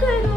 good.